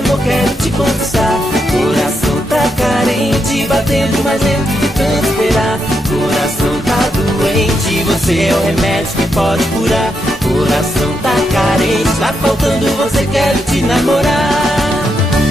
amor, quero te confessar. Coração tá carente, batendo mais lento que tanto esperar. Coração tá doente, você é o remédio que pode curar. Coração tá carente, tá faltando você, quero te namorar.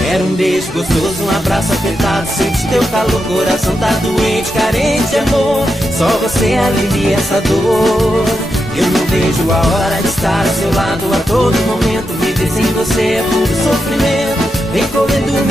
Quero um beijo gostoso, um abraço apertado, sente teu calor, coração tá doente, carente amor. Só você alivia essa dor. Eu não vejo a hora de estar ao seu lado a todo momento, viver sem você é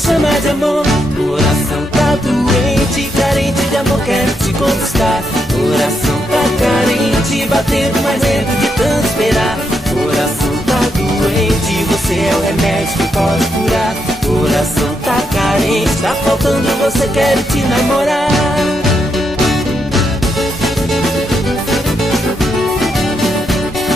chama de amor. Coração tá doente, carente de amor, quero te conquistar. Coração tá carente, batendo mais lento de tanto esperar. Coração tá doente, você é o remédio que pode curar. Coração tá carente, tá faltando, você quer te namorar.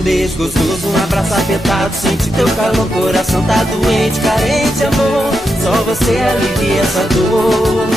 Beijo gostoso, um abraço apertado, sente teu calor, coração tá doente, carente, amor. Só você alivia essa dor.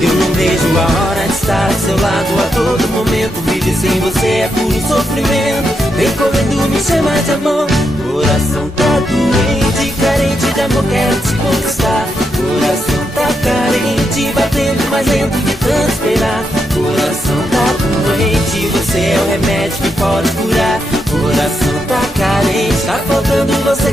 Eu não vejo a hora de estar ao seu lado a todo momento. Vive sem você é puro sofrimento. Vem correndo, me chama de amor. Coração tá doente, carente de amor, quero te conquistar. Coração tá carente, batendo mais lento de tanto esperar. Coração tá doente, você é o remédio que pode curar. Coração tá carente, tá faltando você,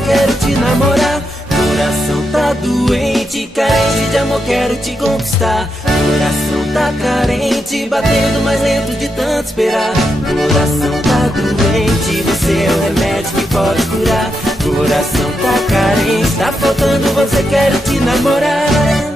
quero te namorar. Coração tá doente, carente de amor, quero te conquistar. Coração tá carente, batendo mais lento de tanto esperar. Coração tá doente, você é o remédio que pode curar. Coração tá carente, tá faltando você, quero te namorar.